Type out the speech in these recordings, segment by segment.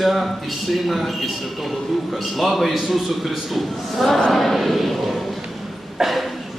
Отця і Сина, і Святого Духа. Слава Ісусу Христу!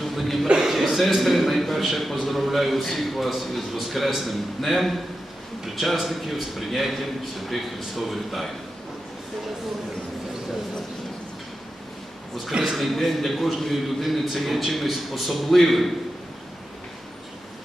Люблені браті і сестри, найперше поздоровляю всіх вас із Воскресним днем, причасників з прийняттям святих Христових тайн. Воскресний день для кожної людини це є чимось особливим.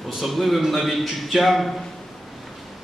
Особливим на відчуття,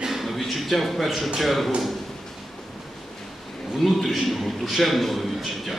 на відчуття в першу чергу внутрішнього, душевного відчуття,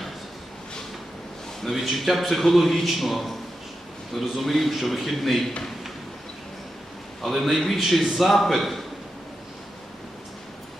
на відчуття психологічного. Ми розуміємо, що вихідний. Але найбільший запит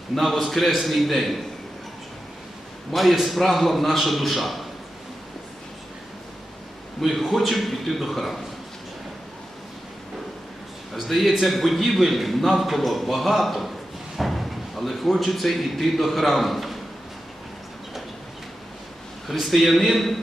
на Воскресний день має спрагла наша душа. Ми хочемо йти до храму. Здається, будівель навколо багато, але хочеться йти до храму. Християнин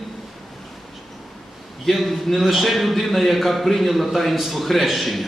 є не лише людина, яка прийняла таїнство хрещення.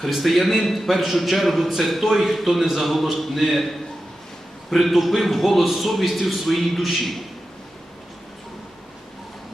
Християнин в першу чергу це той, хто не, заголос... не притупив голос совісті в своїй душі.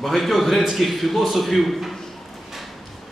Багатьох грецьких філософів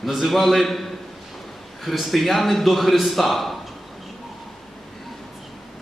називали християни до Христа.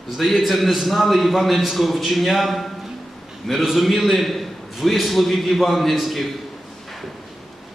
Здається, не знали євангельського вчення, не розуміли висловів євангельських,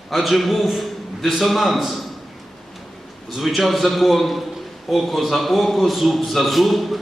адже був дисонанс. Звучав закон око за око, зуб за зуб,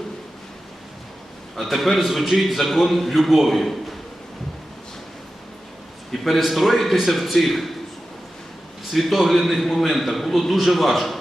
а тепер звучить закон любові. І перестроїтися в цих світоглядних моментах було дуже важко.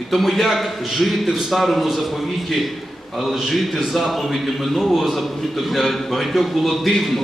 І тому як жити в старому заповіті, але жити заповідями нового заповіту для багатьох було дивно.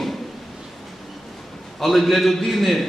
Але для людини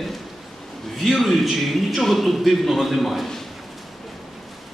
віруючої нічого тут дивного немає.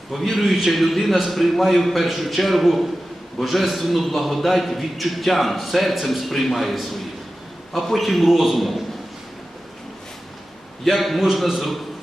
Бо віруюча людина сприймає в першу чергу божественну благодать відчуттям, серцем сприймає своїм, а потім розумом. Як можна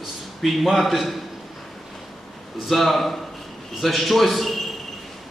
спіймати за, за щось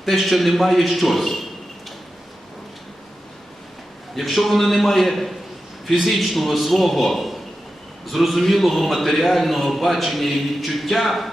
те, що немає щось? Якщо воно не має фізичного свого зрозумілого матеріального бачення і відчуття,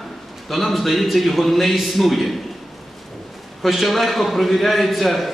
то нам здається, його не існує. Хоча легко провіряється,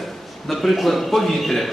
наприклад, повітря.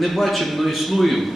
Не бачимо, але існуємо.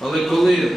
Але коли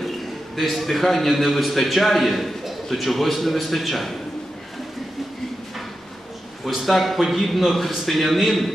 десь дихання не вистачає, то чогось не вистачає. Ось так подібно християнин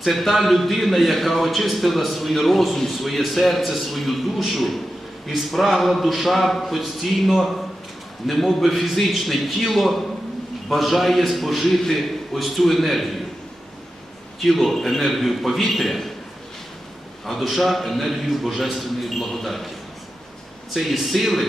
це та людина, яка очистила свій розум, своє серце, свою душу і спрагла душа постійно, немов би фізичне тіло, бажає спожити ось цю енергію. Тіло енергію повітря, а душа енергію Божественної благодаті. Цієї сили,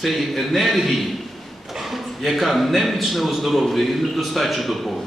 цієї енергії, яка немічне оздоровлює і недостачу доповнює.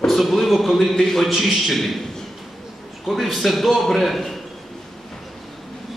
Особливо, коли ти очищений. Коли все добре,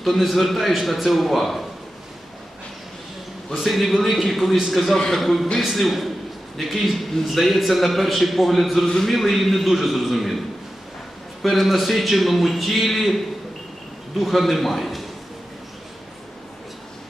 то не звертаєш на це уваги. Василій Великий колись сказав такий вислів, який, здається, на перший погляд зрозумілий і не дуже зрозумілий. В перенасиченому тілі духа немає.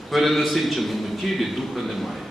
В перенасиченому тілі духа немає.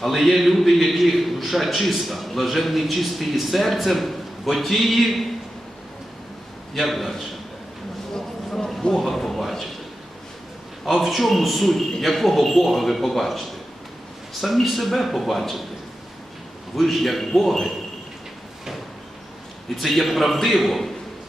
Але є люди, яких душа чиста, блаженний чистий і серцем, бо тії, як далі? Бога побачити. А в чому суть, якого Бога ви побачите? Самі себе побачите. Ви ж як Боги. І це є правдиво.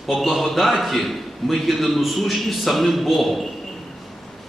По благодаті ми єдиносущні з самим Богом.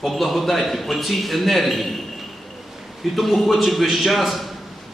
По благодаті, по цій енергії. І тому хоче весь час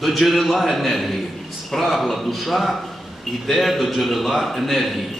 до джерела енергії. Спрагла душа йде до джерела енергії,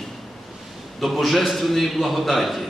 до Божественної благодаті,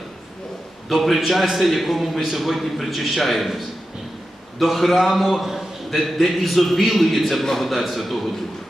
до причастя, якому ми сьогодні причащаємось, до храму, де, де ізобілується благодать Святого Духа.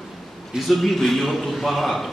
Ізобілує його тут багато.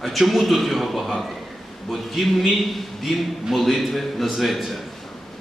А чому тут його багато? Бо дім мій, дім молитви назветься.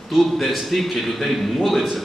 Тут, де стільки людей молиться,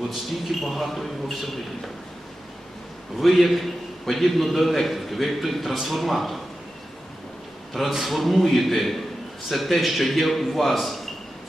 от стільки багато його всього є. Ви як подібно до електрики, ви як той трансформатор. Трансформуєте все те, що є у вас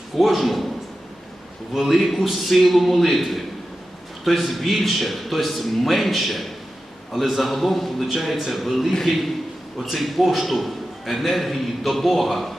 в кожному, велику силу молитви. Хтось більше, хтось менше, але загалом виходить великий оцей поштовх енергії до Бога,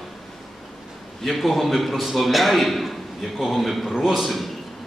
якого ми прославляємо, якого ми просимо,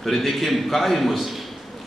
перед яким каємось,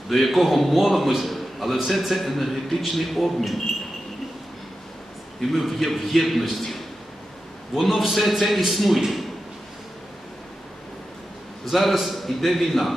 до якого молимось, але все це енергетичний обмін. І ми в єдності. Воно все це існує. Зараз йде війна.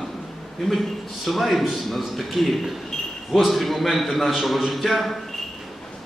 І ми ссилаємось на такі гострі моменти нашого життя.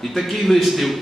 І такий вислів,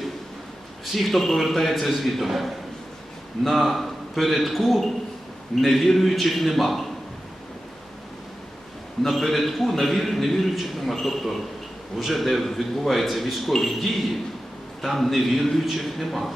всі, хто повертається звітом, на передку невіруючих нема. На передку невіруючих нема. Тобто, вже де відбуваються військові дії, там невіруючих нема.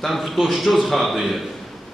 Там хто що згадує,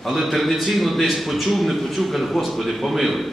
але традиційно десь почув, не почув, каже, Господи, помилуй.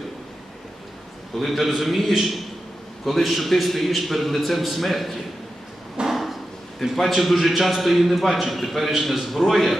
Коли ти розумієш, коли що ти стоїш перед лицем смерті, тим паче дуже часто її не бачить. Теперішня зброя,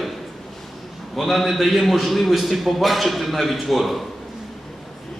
вона не дає можливості побачити навіть ворога.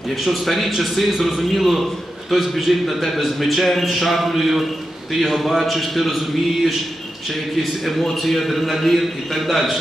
Якщо в старі часи, зрозуміло, хтось біжить на тебе з мечем, з шаблею, ти його бачиш, ти розумієш, ще якісь емоції, адреналін і так далі.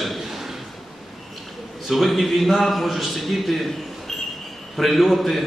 Сьогодні війна, можеш сидіти, прильоти,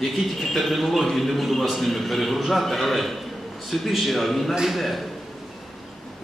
які тільки термінології, не буду вас ними перегружати, але сидиш, а війна йде.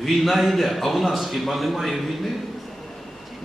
Війна йде. А у нас хіба немає війни?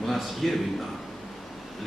У нас є війна.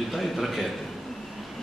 Літають ракети.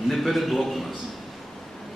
Не передок нас.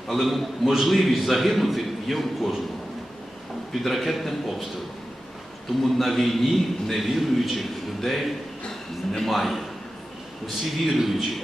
Але можливість загинути є у кожного під ракетним обстрілом. Тому на війні невіруючих людей немає. Усі віруючі.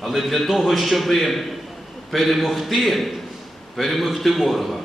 Але для того, щоб перемогти, перемогти ворога,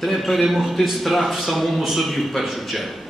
треба перемогти страх в самому собі в першу чергу.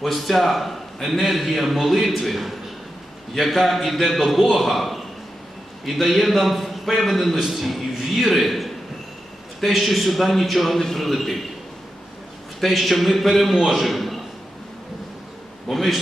Ось ця енергія молитви, яка йде до Бога і дає нам впевненості і віри в те, що сюди нічого не прилетить, в те, що ми переможемо. Бо ми ж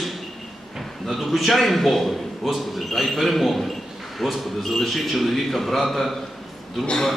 надокучаємо Богові, Господи, дай перемоги. Господи, залиши чоловіка, брата, друга,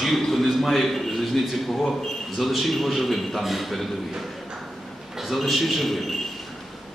жінку, не знаю різниці кого, залиши його живим там на передовій. Залиши живим.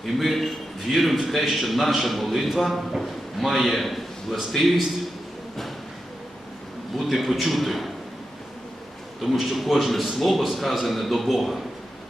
І ми віримо в те, що наша молитва має властивість бути почутою. Тому що кожне слово сказане до Бога.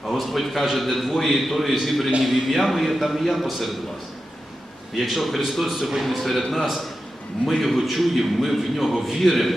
А Господь каже, де двоє і троє зібрані в ім'я моє, там і я посеред вас. І якщо Христос сьогодні серед нас, ми Його чуємо, ми в нього віримо,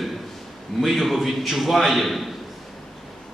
ми Його відчуваємо.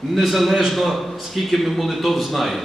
Незалежно, скільки ми молитов знаємо.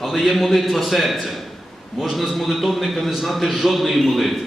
Але є молитва серця. Можна з молитовника не знати жодної молитви.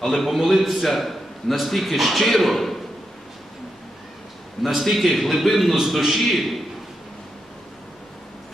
Але помолитися настільки щиро, настільки глибинно з душі,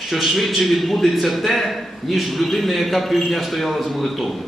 що швидше відбудеться те, ніж в людини, яка півдня стояла з молитовником.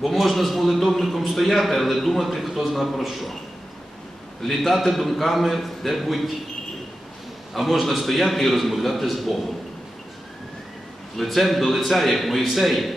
Бо можна з молитовником стояти, але думати, хто зна про що. Літати думками де-будь. А можна стояти і розмовляти з Богом. Лицем до лиця, як Моїсей.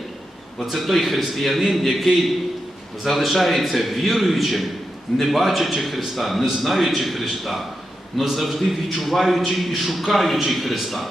Оце той християнин, який залишається віруючим, не бачачи Христа, не знаючи Христа, але завжди відчуваючи і шукаючи Христа.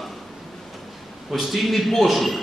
Постійний пошук.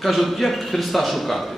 Кажуть, як Христа шукати?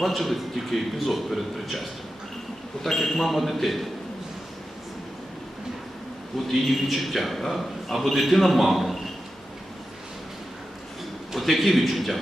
Бачили тільки епізод перед причастям? Отак, як мама дитина. От її відчуття, так? або дитина маму. От які відчуття?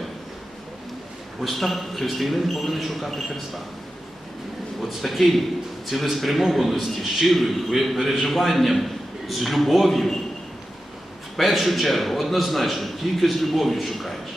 Ось так християнин повинен шукати Христа. От з такої цілеспрямованості, щирою переживанням, з любов'ю, в першу чергу, однозначно, тільки з любов'ю шукаєш.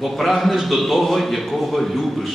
Бо прагнеш до того, якого любиш.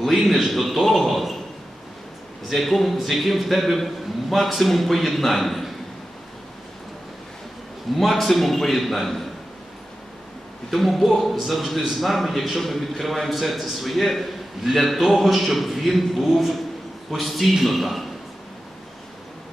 Линеш до того, з яким, з яким в тебе максимум поєднання. Максимум поєднання. І тому Бог завжди з нами, якщо ми відкриваємо серце своє для того, щоб він був постійно там.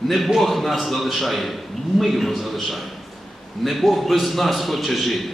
Не Бог нас залишає, ми його залишаємо. Не Бог без нас хоче жити,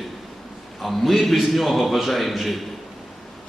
а ми без нього бажаємо жити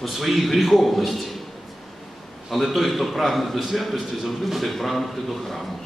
по своїй гріховності. Але той, хто прагне до святості, завжди буде прагнути до храму,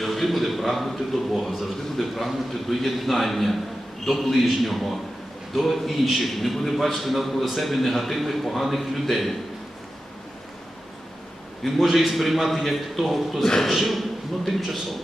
завжди буде прагнути до Бога, завжди буде прагнути до єднання, до ближнього, до інших. Не буде бачити навколо себе негативних, поганих людей. Він може їх сприймати як того, хто згрішив, ну тимчасово.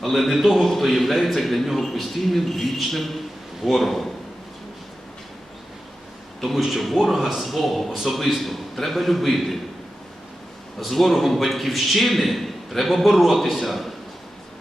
Але не того, хто є для нього постійним вічним ворогом. Тому що ворога свого особистого треба любити. З ворогом батьківщини треба боротися,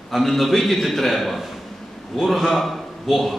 а ненавидіти треба ворога Бога.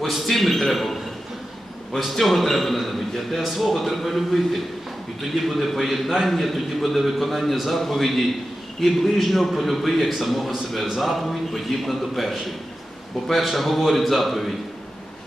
Ось цими треба. Ось цього треба ненавидіти, а свого треба любити. І тоді буде поєднання, тоді буде виконання заповіді. І ближнього полюби як самого себе. Заповідь подібна до першої. Бо перша говорить заповідь.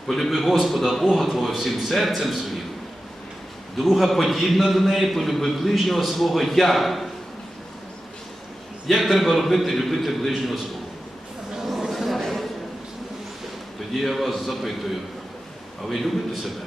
Полюби Господа Бога Твого всім серцем своїм. Друга подібна до неї, полюби ближнього свого як. Як треба робити, любити ближнього свого? Тоді я вас запитую, а ви любите себе?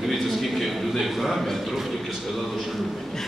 Дивіться, скільки людей в храмі, а трохи тільки сказали, що любить.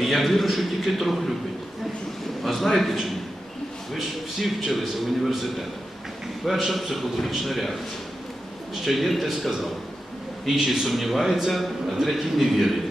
І я вірю, що тільки трохи любить. А знаєте чому? Всі вчилися в університетах. Перша психологічна реакція. Що є, ти сказав. Інші сумніваються, а треті не вірять.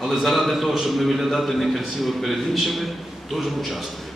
Але заради того, щоб не виглядати некрасиво перед іншими, теж участвує.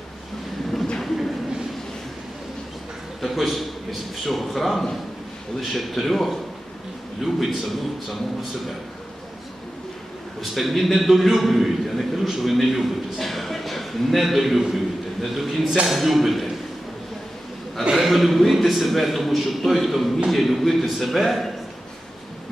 Так ось із всього храму лише трьох любить саму, самого себе. Остальні недолюблюють. Я не кажу, що ви не любите себе. Недолюблюєте, не до кінця любите. Треба любити себе, тому що той, хто вміє любити себе,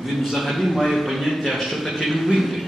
він взагалі має поняття, що таке любити.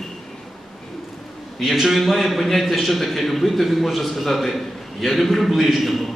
І якщо він має поняття, що таке любити, він може сказати, я люблю ближнього.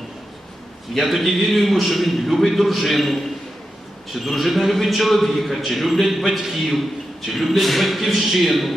Я тоді вірю йому, що він любить дружину, чи дружина любить чоловіка, чи люблять батьків, чи люблять батьківщину,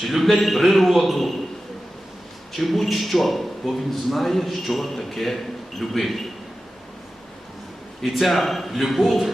чи люблять природу, чи будь-що, бо він знає, що таке любити. І ця любов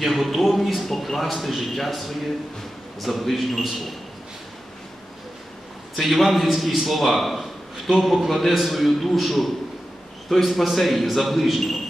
є готовність покласти життя своє за ближнього свого. Це євангельські слова. Хто покладе свою душу, той спасе її за ближнього.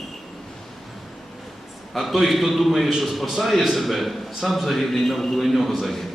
А той, хто думає, що спасає себе, сам загине і навколо нього загине.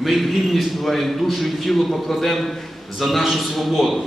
Ми в гідність буваємо душу і тіло покладемо за нашу свободу.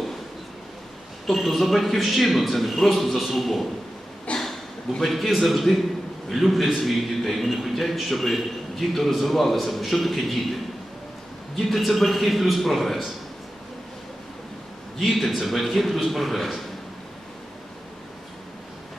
Тобто за батьківщину це не просто за свободу. Бо батьки завжди люблять своїх дітей. Вони хочуть, щоб діти розвивалися. Бо що таке діти? Діти це батьки плюс прогрес. Діти це батьки плюс прогрес.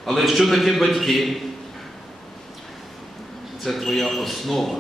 Але що таке батьки? Це твоя основа.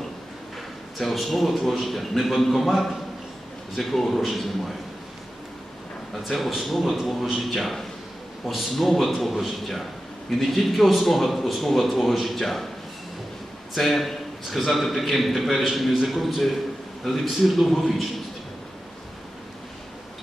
Це основа твого життя. Не банкомат, з якого гроші знімають, а це основа твого життя. Основа твого життя. І не тільки основа, основа твого життя. Це, сказати таким теперішнім язиком, це елексир довговічності.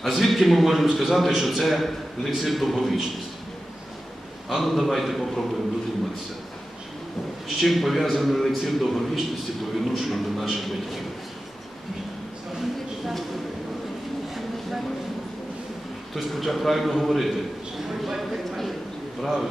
А звідки ми можемо сказати, що це елексир довговічності? А ну давайте попробуємо додуматися. З чим пов'язаний елексир довговічності по відношенню до наших батьків? Хтось почав правильно говорити. Правильно.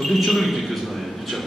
Один чоловік тільки знає, дівчата.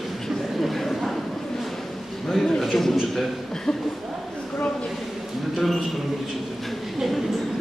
Знаєте, а чому вчите? Не треба скромнічити.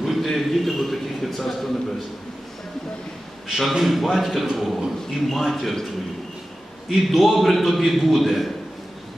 Будьте діти, бо таких є царство небесне. Шануй батька твого і матір твою. І добре тобі буде.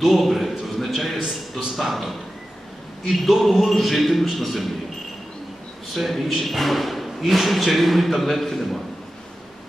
Добре, це означає достаток. І довго житимеш на землі. Все, немає. Іншої чарівної таблетки немає.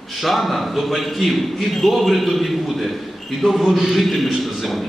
Шана до батьків, і добре тобі буде, і довго житимеш на землі.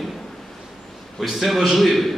Ось це важливе.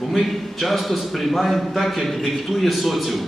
Бо ми часто сприймаємо так, як диктує соціум.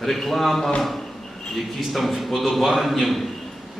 Реклама, якісь там вподобання,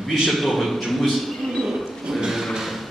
Більше того, чомусь е,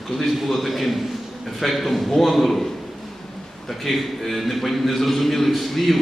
колись було таким ефектом гонору, таких е, незрозумілих слів,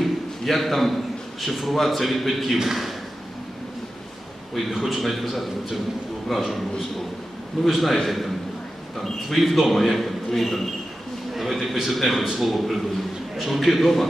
як там шифруватися від батьків. Ой, не хочу навіть казати, бо це ображу обов'язково. Ну ви ж знаєте, як там, там твої вдома, як там, твої там. Давайте якось одне хоч слово придумаємо. Шелки вдома.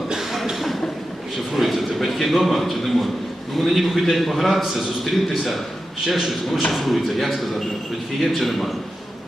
Шифрується це батьки вдома чи не можна? Ну вони ніби хочуть погратися, зустрітися, ще щось, воно шифрується. Як сказати, батьки є чи немає?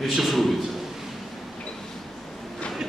І шифрується.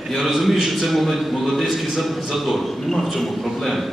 Я розумію, що це молодецький задор, нема в цьому проблеми.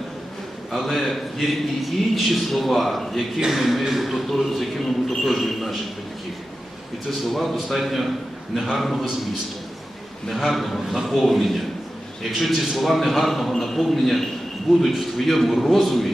Але є і інші слова, якими ми, з якими ми ототожнюємо наших батьків. І це слова достатньо негарного змісту, негарного наповнення. Якщо ці слова негарного наповнення будуть в твоєму розумі,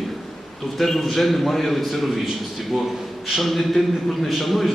то в тебе вже немає елексировічності, бо ти не шануєш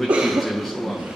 батьків цими словами,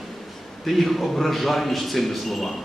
ти їх ображаєш цими словами.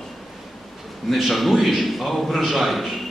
Не шануєш, а ображаєш.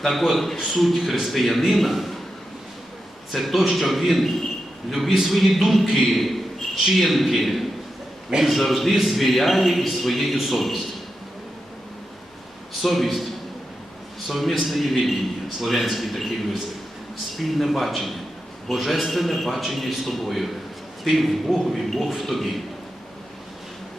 Так от, суть християнина це то, що він любі свої думки, вчинки, він завжди звіряє із своєю совістю. Совість совмісне євідіння, слов'янський такий вислів, спільне бачення, божественне бачення із тобою. Ти в Богові, Бог в тобі.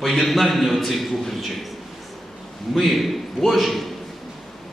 Поєднання оцих двох речей. Ми Божі,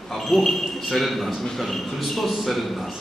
а Бог серед нас. Ми кажемо, Христос серед нас.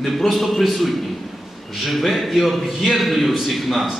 Не просто присутній, живе і об'єднує всіх нас.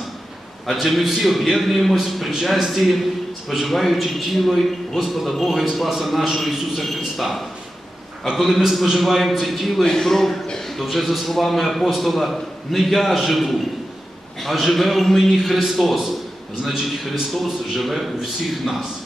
Адже ми всі об'єднуємось в причасті, споживаючи тіло Господа Бога і Спаса нашого Ісуса Христа. А коли ми споживаємо це тіло і кров, то вже за словами апостола, не я живу, а живе у мені Христос. Значить, Христос живе у всіх нас.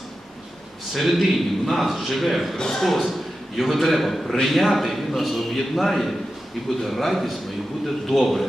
Всередині в нас живе Христос. Його треба прийняти, Він нас об'єднає і буде радісно, і буде добре.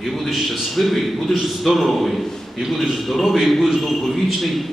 І будеш щасливий, і будеш здоровий. І будеш здоровий, і будеш довговічний.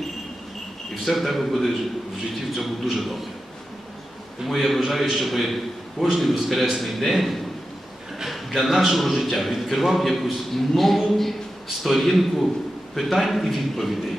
І все в тебе буде в житті в цьому дуже добре. Тому я бажаю, щоб кожен воскресний день для нашого життя відкривав якусь нову сторінку питань і відповідей.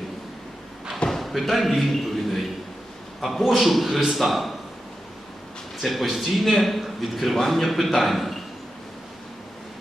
Питань і відповідей. А пошук Христа це постійне відкривання питань.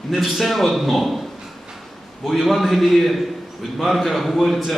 Не все одно. Бо в Євангелії від Марка говориться,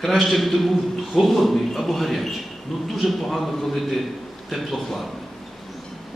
краще б ти був холодний або гарячий. Ну дуже погано, коли ти теплохладний.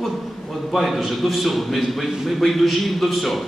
От, от байдуже до всього. Ми, ми байдужіємо до всього.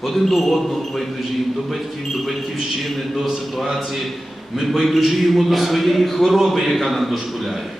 Один до одного байдужіємо, до батьків, до батьківщини, до ситуації. Ми байдужіємо до своєї хвороби, яка нам дошкуляє.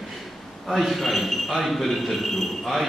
Ай хай, ай перетерплю, ай.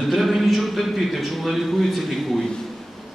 Не треба нічого терпіти. Якщо вона лікується, лікуй.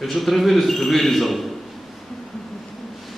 Якщо треба вирізати, вирізав.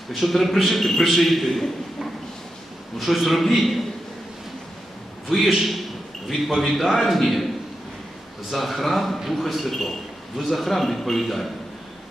Якщо треба пришити, пришийте. Ну щось робіть. Ви ж відповідальні за храм Духа Святого. Ви за храм відповідальні.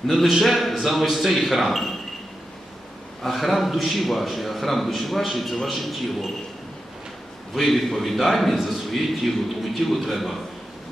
Не лише за ось цей храм, а храм душі вашої. А храм душі вашої це ваше тіло. Ви відповідальні за своє тіло, тому тіло треба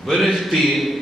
берегти,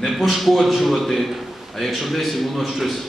не пошкоджувати. А якщо десь воно щось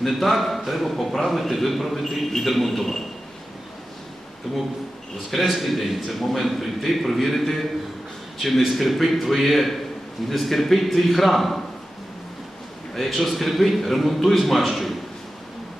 не так, треба поправити, виправити, відремонтувати. Тому Воскресний день це момент прийти, провірити, чи не скрипить твоє, не скрипить твій храм. А якщо скрипить, ремонтуй змащуй.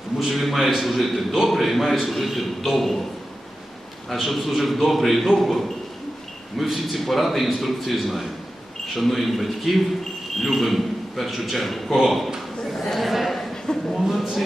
Тому що він має служити добре і має служити довго. А щоб служив добре і довго, ми всі ці поради і інструкції знаємо. Шануємо батьків, любимо в першу чергу кого? Молодці.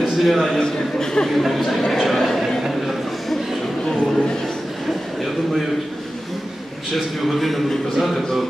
Не зря я тут проповідую стільки часу. Я думаю, ще з півгодини буду казати, то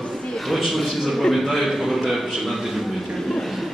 точно всі запам'ятають, кого треба починати любити.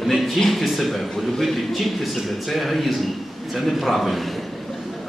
Не тільки себе, бо любити тільки себе це егоїзм, це неправильно.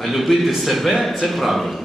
А любити себе це правильно.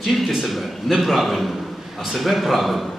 Тільки себе неправильно, а себе правильно.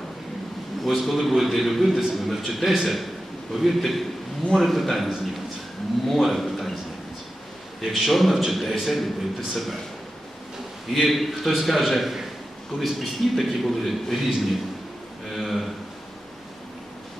Ось коли будете любити себе, навчитеся, повірте, море питань зніметься. Море питань зніметься. Якщо навчитеся любити себе. І хтось каже, колись пісні такі були різні. Е,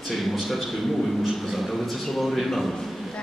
цією москальською мовою можу казати, але це слова оригіналу.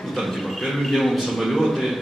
Ну там, типа, первым делом самоліти,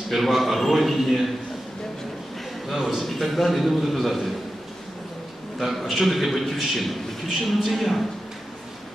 сперва о родині, да, ось, і так далі, не буду казати. Так, а що таке батьківщина? Батьківщина це я.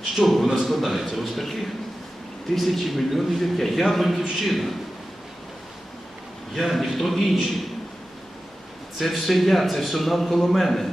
Чого вона складається? Ось таких тисячі мільйонів як я. Я батьківщина. Я, ніхто інший. Це все я, це все навколо мене.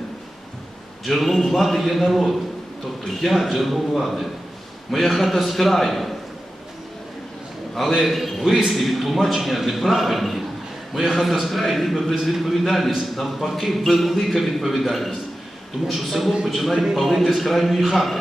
Джерелом влади є народ. Тобто я джерело влади. Моя хата з краю. Але вислів і тлумачення неправильні. Моя хата з краю ніби безвідповідальність, навпаки, велика відповідальність. Тому що село починають палити з крайньої хати.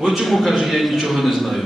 От чому каже, я нічого не знаю.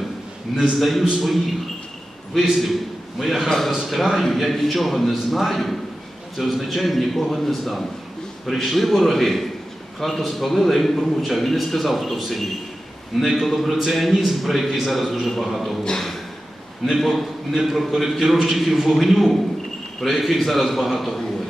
Не здаю своїх. Вислів, моя хата з краю, я нічого не знаю, це означає, нікого не здам. Прийшли вороги, хату спалили, він промовчав. Він не сказав, хто в селі. Не колабораціонізм, про який зараз дуже багато говорять, не, про коректировщиків вогню, про яких зараз багато говорять.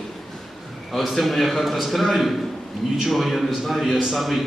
А ось ця моя хата з краю, нічого я не знаю, я самий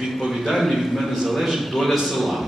відповідальний, від мене залежить доля села.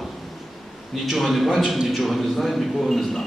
Нічого не бачив, нічого не знаю, нікого не знав.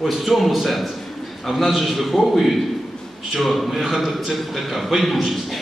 Ось в цьому сенс. А в нас же ж виховують, що моя хата це така байдужість.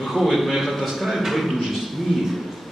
Виховують моя хата з краю байдужість. Ні.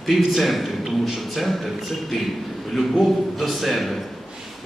Ти в центрі, тому що центр це ти. Любов до себе.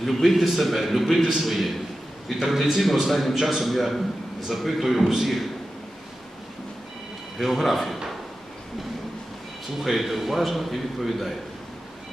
Любити себе, любити своє. І традиційно останнім часом я запитую усіх географію. Слухаєте уважно і відповідаєте.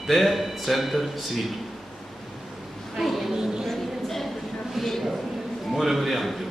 Де центр світу? Море варіантів.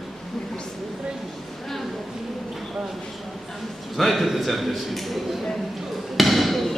Знаєте, де центр світу?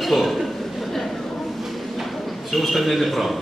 Хто? Все остальне неправда.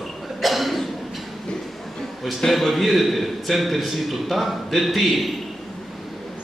Ось треба вірити, центр світу там, де ти.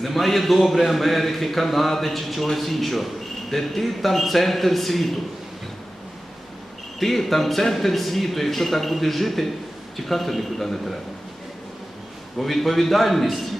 Немає добре Америки, Канади чи чогось іншого. Де ти там центр світу. Ти там центр світу. Якщо так будеш жити, тікати нікуди не треба. Бо відповідальність,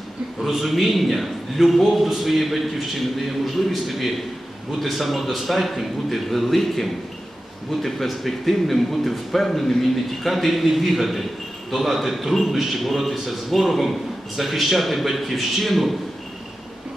розуміння, любов до своєї батьківщини дає можливість тобі бути самодостатнім, бути великим, бути перспективним, бути впевненим і не тікати, і не бігати, долати труднощі, боротися з ворогом, захищати батьківщину,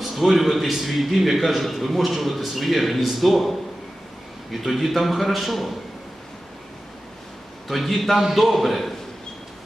створювати свій дім, як кажуть, вимощувати своє гніздо. І тоді там хорошо. Тоді там добре.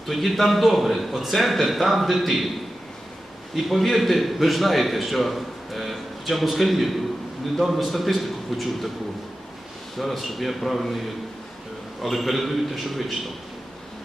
Тоді там добре. О центр там, де ти. І повірте, ви ж знаєте, що е, хоча москалі, недавно статистику почув таку. Зараз, щоб я правильно е, але передаю те, що вичитав.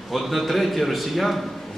Одна третя росіян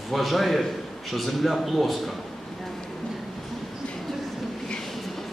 вважає, що земля плоска.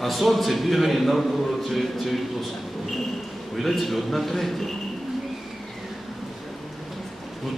А сонце бігає навколо цієї, плоскості. Уявляєте собі, одна третя. Ну,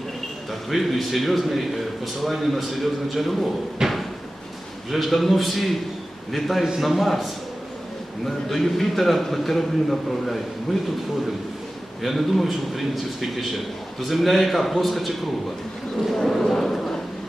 так видно і серйозне е, посилання на серйозне джерело. Вже ж давно всі літають на Марс, до Юпітера на кораблі направляють. Ми тут ходимо. Я не думаю, що українців стільки ще. То земля яка? Плоска чи кругла?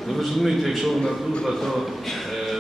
Ну, ви розумієте, якщо вона кругла, то е,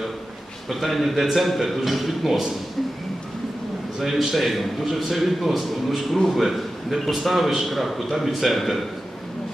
питання, де центр, дуже відносно. За Ейнштейном, дуже все відносно. Воно ж кругле, де поставиш крапку, там і центр.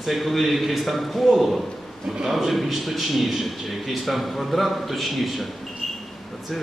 Це коли якесь там коло, ну там вже більш точніше, чи якийсь там квадрат точніше. А це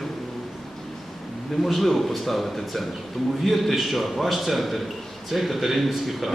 неможливо поставити центр. Тому вірте, що ваш центр це Катеринівський храм.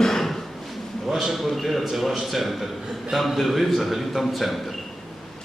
Ваша квартира це ваш центр. Там, де ви, взагалі там центр.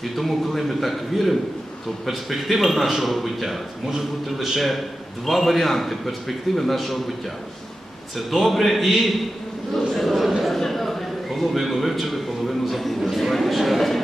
І тому, коли ми так віримо, то перспектива нашого буття може бути лише два варіанти перспективи нашого буття. Це добре і половину вивчили, половину забули. Давайте ще раз.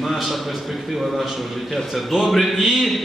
Наша перспектива нашого життя це добре і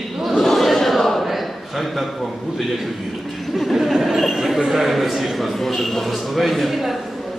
хай так вам буде, як ви вірите. Викликаю на всіх вас Боже благословення.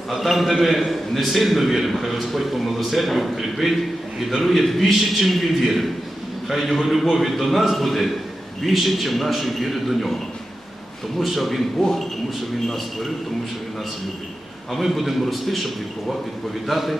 А там, де ми не сильно віримо, хай Господь по милосердю укріпить і дарує більше, чим він вірив. Хай його любові до нас буде більше, чим нашої віри до нього. Тому що він Бог, тому що Він нас створив, тому що Він нас любить. А ми будемо рости, щоб відповідати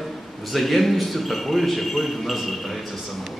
взаємністю такою ж, якою до нас звертається самого.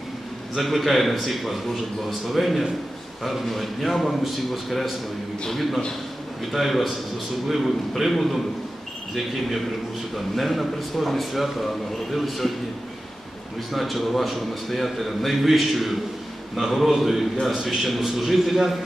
Закликаю на всіх вас Боже благословення, гарного дня вам усім воскресло і відповідно Вітаю вас з особливим приводом, з яким я прибув сюди не на престольне свято, а нагородили сьогодні. Визначили вашого настоятеля найвищою нагородою для священнослужителя,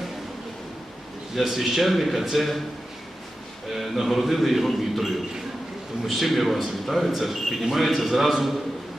для священника це е, нагородили його мітрою. Тому з я вас вітаю, це піднімається зразу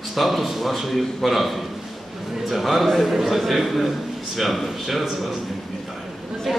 статус вашої парафії. Це гарне, позитивне свято. Ще раз вас ним вітаю.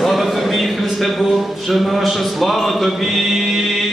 Слава тобі, Христе Боже наша, слава тобі!